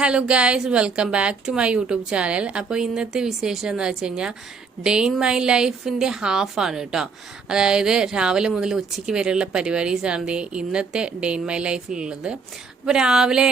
Hello guys welcome back to my YouTube channel അപ്പോൾ ഇന്നത്തെ വിശേഷം എന്ന് വെച്ച് കഴിഞ്ഞാൽ ഡേ ഇൻ മൈ ലൈഫിന്റെ ഹാഫാണ് കേട്ടോ അതായത് രാവിലെ മുതൽ ഉച്ചയ്ക്ക് വരെയുള്ള പരിപാടീസാണ് ഇന്നത്തെ ഡേ ഇൻ മൈ ലൈഫിലുള്ളത് അപ്പോൾ രാവിലെ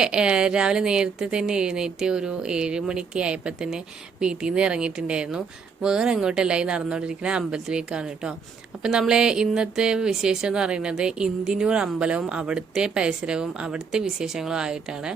രാവിലെ നേരത്തെ തന്നെ എഴുന്നേറ്റ് ഒരു ഏഴ് മണിക്ക് ആയപ്പോൾ തന്നെ വീട്ടിൽ നിന്ന് ഇറങ്ങിയിട്ടുണ്ടായിരുന്നു വേറെ എങ്ങോട്ടല്ല ഈ നടന്നുകൊണ്ടിരിക്കുന്ന അമ്പലത്തിലേക്കാണ് കേട്ടോ അപ്പം നമ്മളെ ഇന്നത്തെ വിശേഷം എന്ന് പറയുന്നത് ഇന്ത്യനൂർ അമ്പലവും അവിടുത്തെ പരിസരവും അവിടുത്തെ വിശേഷങ്ങളും ആയിട്ടാണ്.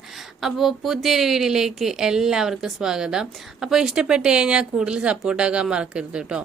അപ്പോൾ പുതിയൊരു വീഡിയോയിലേക്ക് എല്ലാവർക്കും സ്വാഗതം. അപ്പോൾ ഇഷ്ടപ്പെട്ട് കഴിഞ്ഞാൽ കൂടുതൽ സപ്പോർട്ടാക്കാൻ മറക്കരുത്. കേട്ടോ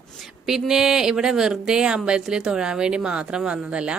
പിന്നെ ഇവിടെ വെറുതെ അമ്പലത്തിൽ തൊഴാൻ വേണ്ടി മാത്രം വന്നതല്ല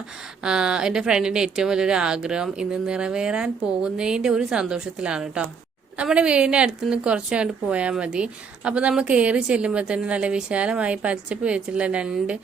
എന്റെ ഫ്രണ്ടിന്റെ ഏറ്റവും വലിയൊരു ആഗ്രഹം ഇന്ന് നിറവേറാൻ പോകുന്നതിന്റെ ഒരു സന്തോഷത്തിലാണ് കേട്ടോ നമ്മുടെ വീടിന്റെ അടുത്ത് നിന്ന് കുറച്ച് പോയാൽ മതി. അപ്പോൾ നമ്മൾ കയറി ചെല്ലുമ്പോൾ തന്നെ നല്ല വിശാലമായി പച്ചപ്പ് വെച്ചിട്ടുള്ള രണ്ട്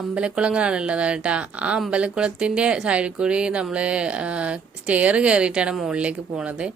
അമ്പലക്കുളങ്ങളാണ് ഉള്ളത് കേട്ടോ ആ അമ്പലക്കുളത്തിന്റെ സൈഡിൽ കൂടി നമ്മൾ സ്റ്റെയർ കയറിയിട്ടാണ് മുകളിലേക്ക് പോണത്.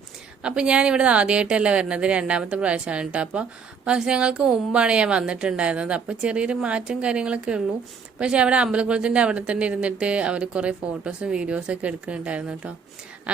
അപ്പോൾ ഞാൻ ഇവിടെ ആദ്യമായിട്ടല്ല വരുന്നത് രണ്ടാമത്തെ പ്രാവശ്യമാണ് കേട്ടോ അപ്പോൾ വർഷങ്ങൾക്ക് മുമ്പാണ് ഞാൻ വന്നിട്ടുണ്ടായിരുന്നത്. അപ്പോൾ ചെറിയൊരു മാറ്റം കാര്യങ്ങളൊക്കെ ഉള്ളൂ. പക്ഷേ അവിടെ അമ്പലക്കുളത്തിന്റെ അവിടെ തന്നെ ഇരുന്നിട്ട് അവർ കുറേ ഫോട്ടോസും വീഡിയോസും ഒക്കെ എടുക്കുന്നുണ്ടായിരുന്നു കേട്ടോ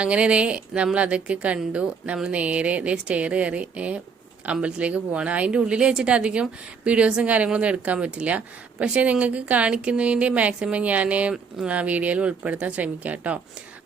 അങ്ങനെ ദേ നമ്മൾ അതൊക്കെ കണ്ടു. നമ്മൾ നേരെ ദേ സ്റ്റെയർ കയറി അമ്പലത്തിലേക്ക് പോവാണ്. അതിന്റെ ഉള്ളിൽ വെച്ചിട്ട് അധികം വീഡിയോസും കാര്യങ്ങളൊന്നും എടുക്കാൻ പറ്റില്ല. പക്ഷേ നിങ്ങൾക്ക് കാണിക്കുന്നതിന്റെ മാക്സിമം ഞാൻ വീഡിയോയിൽ ഉൾപ്പെടുത്താൻ ശ്രമിക്കാം കേട്ടോ.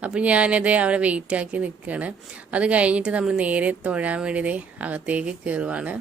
അപ്പം ഞാനത് അവിടെ വെയിറ്റ് ആക്കി നിൽക്കുകയാണ് അത് കഴിഞ്ഞിട്ട് നമ്മൾ നേരെ തൊഴാൻ വേണ്ടി അകത്തേക്ക് കയറുവാണ്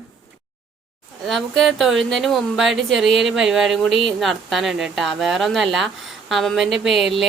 നമുക്ക് തൊഴുന്നതിന് മുമ്പായിട്ട് ചെറിയൊരു പരിപാടി കൂടി നടത്താനുണ്ട് കേട്ടോ. വേറെ ഒന്നല്ല അമ്മമ്മന്റെ പേരിൽ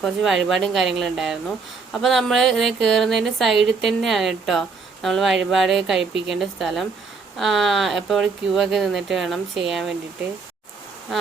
കുറച്ച് വഴിപാടും കാര്യങ്ങളും ഉണ്ടായിരുന്നു. അപ്പോൾ നമ്മൾ ഇത് കയറുന്നതിന്റെ സൈഡിൽ തന്നെയാണ് കേട്ടോ നമ്മൾ വഴിപാട് കഴിപ്പിക്കേണ്ട സ്ഥലം. എപ്പോൾ ഇവിടെ ക്യൂ ഒക്കെ നിന്നിട്ട് വേണം ചെയ്യാൻ വേണ്ടിയിട്ട്.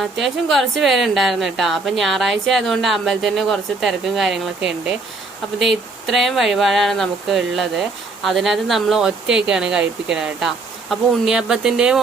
അത്യാവശ്യം കുറച്ച് പേരുണ്ടായിരുന്നു കേട്ടോ. അപ്പം ഞായറാഴ്ച ആയതുകൊണ്ട് അമ്പലത്തിന് കുറച്ച് തിരക്കും കാര്യങ്ങളൊക്കെ ഉണ്ട്. അപ്പോൾ ഇത് ഇത്രയും വഴിപാടാണ് നമുക്ക് ഉള്ളത്. അതിനകത്ത് നമ്മൾ ഒറ്റയ്ക്കാണ് കഴിപ്പിക്കണത് കേട്ടോ. അപ്പോൾ ഉണ്ണിയപ്പത്തിന്റെയും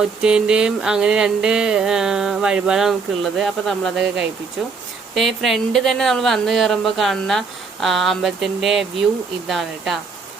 ഒറ്റേന്റെയും അങ്ങനെ രണ്ട് വഴിപാടാണ് നമുക്കുള്ളത്. അപ്പൊ നമ്മളതൊക്കെ കഴിപ്പിച്ചു. ഫ്രണ്ട് തന്നെ നമ്മൾ വന്നു കയറുമ്പോൾ കാണുന്ന അമ്പലത്തിന്റെ വ്യൂ ഇതാണ് കേട്ടോ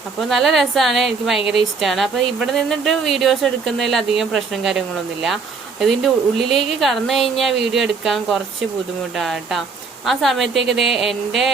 അപ്പോൾ നല്ല രസമാണ് എനിക്ക് ഭയങ്കര ഇഷ്ടമാണ് അപ്പോൾ ഇവിടെ നിന്നിട്ട് വീഡിയോസ് എടുക്കുന്നതിൽ അധികം പ്രശ്നം കാര്യങ്ങളൊന്നുമില്ല. ഇതിന്റെ ഉള്ളിലേക്ക് കടന്നു കഴിഞ്ഞാൽ വീഡിയോ എടുക്കാൻ കുറച്ച് ബുദ്ധിമുട്ടാണ് കേട്ടോ ആ സമയത്തേക്ക് ഇതേ എന്റെ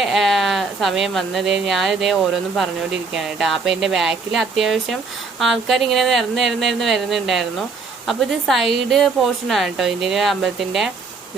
സമയം വന്നത് ഞാനിതേ ഓരോന്നും പറഞ്ഞുകൊണ്ടിരിക്കുകയാണ് കേട്ടോ അപ്പോൾ എന്റെ ബാക്കിൽ അത്യാവശ്യം ആൾക്കാർ ഇങ്ങനെ നിരന്ന് നിരന്ന് നിരന്ന് വരുന്നുണ്ടായിരുന്നു. അപ്പോൾ ഇത് സൈഡ് പോർഷനാണ് കേട്ടോ ഇതിന്റെ അമ്പലത്തിന്റെ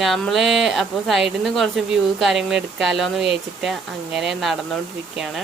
നമ്മൾ അപ്പോൾ സൈഡിൽ നിന്ന് കുറച്ച് വ്യൂ കാര്യങ്ങൾ എടുക്കാമല്ലോ എന്ന് വിചാരിച്ചിട്ട് അങ്ങനെ നടന്നുകൊണ്ടിരിക്കുകയാണ്.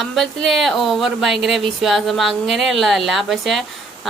അമ്പലത്തിലെ ഓവർ ഭയങ്കര വിശ്വാസം അങ്ങനെയുള്ളതല്ല. പക്ഷെ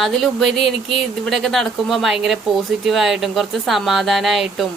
അതിലുപരി എനിക്ക് ഇവിടെയൊക്കെ നടക്കുമ്പോൾ ഭയങ്കര പോസിറ്റീവായിട്ടും കുറച്ച് സമാധാനമായിട്ടും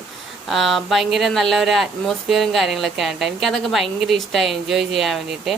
ഭയങ്കര നല്ല ഒരു അറ്റ്മോസ്ഫിയറും കാര്യങ്ങളൊക്കെ ആണ് കേട്ടോ എനിക്കതൊക്കെ ഭയങ്കര ഇഷ്ടമായി എൻജോയ് ചെയ്യാൻ വേണ്ടിയിട്ട്.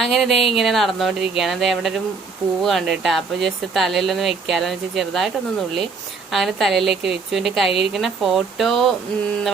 അങ്ങനെ ദേ ഇങ്ങനെ നടന്നുകൊണ്ടിരിക്കുകയാണ് ദേ എവിടെ ഒരു പൂവ് കണ്ടിട്ടാ. അപ്പോൾ ജസ്റ്റ് തലയിലൊന്ന് വെക്കാലോ വെച്ചാൽ ചെറുതായിട്ടൊന്ന് നുള്ളി അങ്ങനെ തലയിലേക്ക് വെച്ചു. എന്റെ കയ്യിലിരിക്കുന്ന ഫോട്ടോ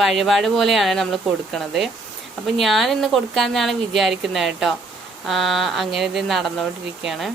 വഴിപാട് പോലെയാണ് നമ്മൾ കൊടുക്കുന്നത് അപ്പം ഞാനിന്ന് കൊടുക്കാമെന്നാണ് വിചാരിക്കുന്നത് കേട്ടോ. അങ്ങനെ ഇത് നടന്നുകൊണ്ടിരിക്കുകയാണ്.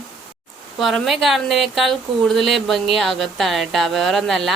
പുറമേ കാണുന്നതിനേക്കാൾ കൂടുതൽ ഭംഗി അകത്താണ് കേട്ടോ. വേറെ ഒന്നല്ല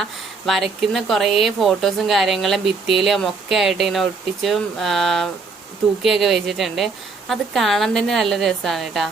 വരയ്ക്കുന്ന കുറേ ഫോട്ടോസും കാര്യങ്ങളും ഭിത്തിയിലും ഒക്കെ ആയിട്ട് ഇങ്ങനെ ഒട്ടിച്ചും തൂക്കിയൊക്കെ വെച്ചിട്ടുണ്ട്. അത് കാണാൻ തന്നെ നല്ല രസമാണ് കേട്ടോ.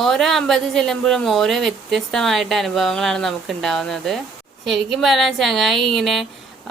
ഓരോ അമ്പലത്തിൽ ചെല്ലുമ്പോഴും ഓരോ വ്യത്യസ്തമായിട്ട് അനുഭവങ്ങളാണ് നമുക്ക് ഉണ്ടാവുന്നത്. ശരിക്കും പറഞ്ഞാൽ ചങ്ങായി ഇങ്ങനെ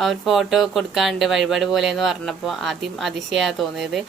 ഒരു ഫോട്ടോ കൊടുക്കാണ്ട് വഴിപാട് പോലെ എന്ന് പറഞ്ഞപ്പോൾ ആദ്യം അതിശയാണ് തോന്നിയത്.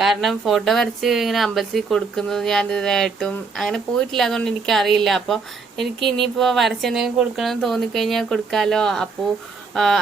കാരണം ഫോട്ടോ വരച്ച് ഇങ്ങനെ അമ്പലത്തിൽ കൊടുക്കുന്നത് ഞാൻ ഇതായിട്ടും അങ്ങനെ പോയിട്ടില്ല അതുകൊണ്ട് എനിക്ക് അറിയില്ല അപ്പോൾ എനിക്ക് ഇനിയിപ്പോൾ വരച്ചെന്തെങ്കിലും കൊടുക്കണമെന്ന് തോന്നിക്കഴിഞ്ഞാൽ കൊടുക്കാലോ? അപ്പോൾ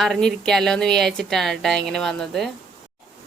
അറിഞ്ഞിരിക്കാമല്ലോ എന്ന് വിചാരിച്ചിട്ടാണ് കേട്ടോ ഇങ്ങനെ വന്നത്.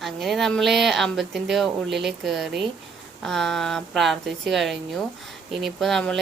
അങ്ങനെ നമ്മൾ അമ്പലത്തിന്റെ ഉള്ളിൽ കയറി പ്രാർത്ഥിച്ചു കഴിഞ്ഞു. ഇനിയിപ്പോൾ നമ്മൾ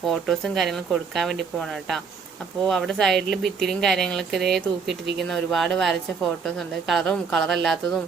ഫോട്ടോസും കാര്യങ്ങളും കൊടുക്കാൻ വേണ്ടി പോകണം കേട്ടോ അപ്പോൾ അവിടെ സൈഡിൽ ഭിത്തിയിലും കാര്യങ്ങളൊക്കെ ഇതേ തൂക്കിയിട്ടിരിക്കുന്ന ഒരുപാട് വരച്ച ഫോട്ടോസ് ഉണ്ട്. കളറും കളറല്ലാത്തതും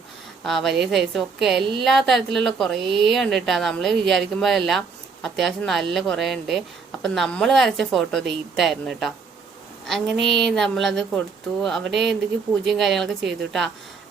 വലിയ സൈസും ഒക്കെ എല്ലാ തരത്തിലുള്ള കുറേ ഉണ്ട് കേട്ടോ നമ്മൾ വിചാരിക്കുമ്പോഴല്ല അത്യാവശ്യം നല്ല കുറേ ഉണ്ട്. അപ്പം നമ്മൾ വരച്ച ഫോട്ടോ ഇതായിരുന്നു കേട്ടോ അങ്ങനെ നമ്മളത് കൊടുത്തു. അവിടെ എന്തൊക്കെ പൂജയും കാര്യങ്ങളൊക്കെ ചെയ്തു കേട്ടോ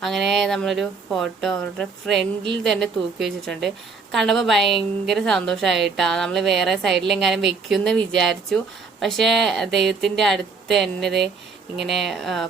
അങ്ങനെ നമ്മളൊരു ഫോട്ടോ അവരുടെ ഫ്രണ്ടിൽ തന്നെ തൂക്കി വെച്ചിട്ടുണ്ട്. കണ്ടപ്പോൾ ഭയങ്കര സന്തോഷമായിട്ടാണ് നമ്മൾ വേറെ സൈഡിലെങ്ങാനും വെക്കുമെന്ന് വിചാരിച്ചു. പക്ഷേ ദൈവത്തിന്റെ അടുത്ത് തന്നെ ഇങ്ങനെ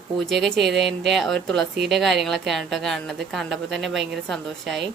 പൂജയൊക്കെ ചെയ്തതിന്റെ ഒരു തുളസിയുടെ കാര്യങ്ങളൊക്കെയാണ് കേട്ടോ കാണുന്നത്. കണ്ടപ്പോൾ തന്നെ ഭയങ്കര സന്തോഷമായി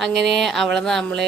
അങ്ങനെ അവിടെ നിന്ന് നമ്മൾ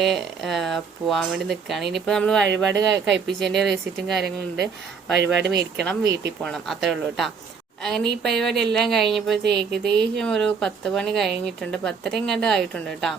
പോകാൻ വേണ്ടി നിൽക്കുകയാണ് ഇനിയിപ്പോൾ നമ്മൾ വഴിപാട് കഴി- കഴിപ്പിച്ചതിന്റെ റെസിറ്റും കാര്യങ്ങളുണ്ട്. വഴിപാട് മേടിക്കണം വീട്ടിൽ പോകണം അത്രേ ഉള്ളൂ കേട്ടോ അങ്ങനെ ഈ പരിപാടി എല്ലാം കഴിഞ്ഞപ്പോഴത്തേക്ക് ഏകദേശം ഒരു പത്ത് മണി കഴിഞ്ഞിട്ടുണ്ട്. പത്തര എങ്ങാണ്ട് ആയിട്ടുണ്ട് കേട്ടോ.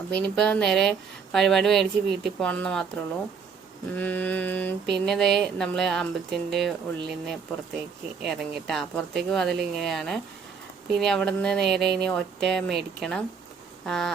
അപ്പോൾ ഇനിയിപ്പോൾ നേരെ പരിപാടി മേടിച്ച് വീട്ടിൽ പോകണമെന്ന് മാത്രമേ ഉള്ളൂ. പിന്നെ ദേ നമ്മൾ അമ്പലത്തിന്റെ ഉള്ളിൽ നിന്ന് പുറത്തേക്ക് ഇറങ്ങിട്ടാ. പുറത്തേക്ക് അതിൽ ഇങ്ങനെയാണ്. പിന്നെ അവിടെ നിന്ന് നേരെ ഇനി ഒറ്റ മേടിക്കണം.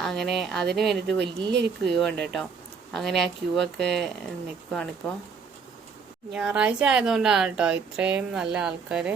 അങ്ങനെ അതിന് വേണ്ടിയിട്ട് വലിയൊരു ക്യൂ ഉണ്ട് കേട്ടോ. അങ്ങനെ ആ ക്യൂ ഒക്കെ നിൽക്കുവാണിപ്പോൾ ഞായറാഴ്ച ആയതുകൊണ്ടാണ് കേട്ടോ ഇത്രയും നല്ല ആൾക്കാർ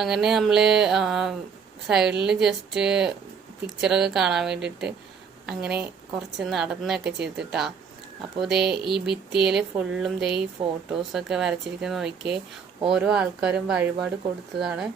അങ്ങനെ നമ്മൾ സൈഡിൽ ജസ്റ്റ് പിക്ചറൊക്കെ കാണാൻ വേണ്ടിയിട്ട് അങ്ങനെ കുറച്ച് നടന്നൊക്കെ ചെയ്തിട്ടാ. അപ്പോൾ ദേ ഈ ഭിത്തിയിൽ ഫുള്ളും ദേ ഈ ഫോട്ടോസൊക്കെ വരച്ചിരിക്കുന്ന നോക്കിയേ ഓരോ ആൾക്കാരും വഴിപാട് കൊടുത്തതാണ്.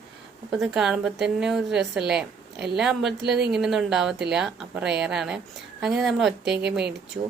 അപ്പോൾ ഇത് കാണുമ്പോൾ തന്നെ ഒരു രസമല്ലേ എല്ലാ അമ്പലത്തിലും ഇത് ഇങ്ങനെയൊന്നും ഉണ്ടാവത്തില്ല. അപ്പോൾ റെയറാണ് അങ്ങനെ നമ്മൾ ഒറ്റയ്ക്ക് മേടിച്ചു.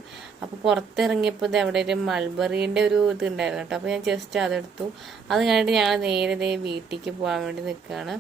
അപ്പോൾ പുറത്തിറങ്ങിയപ്പോൾ ഇത് അവിടെ ഒരു മൾബറീന്റെ ഒരു ഇത് ഉണ്ടായിരുന്നു കേട്ടോ. അപ്പോൾ ഞാൻ ജസ്റ്റ് അതെടുത്തു. അത് കഴിഞ്ഞിട്ട് ഞങ്ങൾ നേരെ ദേ വീട്ടിലേക്ക് പോകാൻ വേണ്ടി നിൽക്കുകയാണ്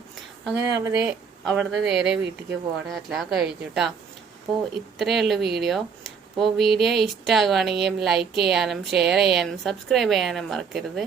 അങ്ങനെ അവിടെ അവിടുന്ന് നേരെ വീട്ടിലേക്ക് പോകണം എല്ലാം കഴിഞ്ഞു കേട്ടോ അപ്പോൾ ഇത്രയേ ഉള്ളൂ വീഡിയോ. അപ്പോൾ വീഡിയോ ഇഷ്ടമാകുവാണെങ്കിൽ ലൈക്ക് ചെയ്യാനും ഷെയർ ചെയ്യാനും സബ്സ്ക്രൈബ് ചെയ്യാനും മറക്കരുത്.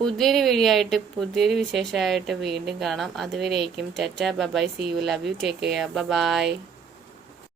പുതിയൊരു വീഡിയോ ആയിട്ട് പുതിയൊരു വിശേഷമായിട്ട് വീണ്ടും കാണാം. അതുവരേക്കും tata bye bye see you love you take care bye bye.